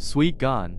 Sweet gun.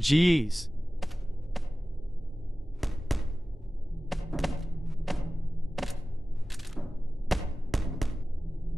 Jeez.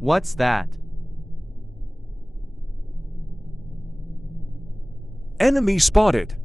What's that? Enemy spotted.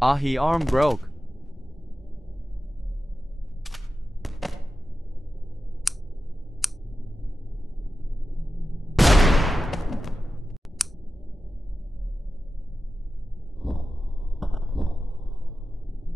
Ah, he arm broke.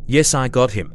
Yes, I got him.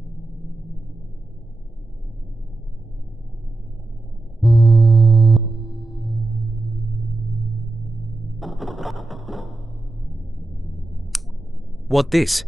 What this?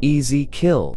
Easy kill.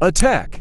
Attack!